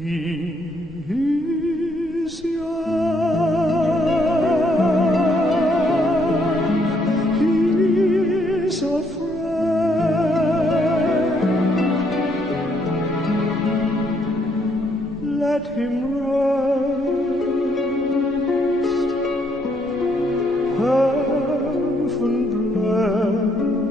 He is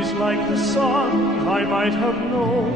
He's like the son I might have known.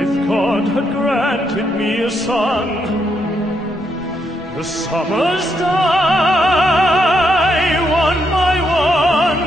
If God had granted me a son, the summers die one by one.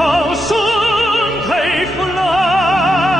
How soon they fly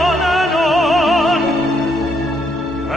on and on,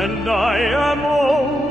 and I am old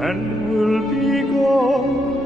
and will be gone.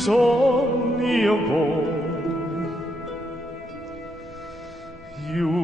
bisogno voi. You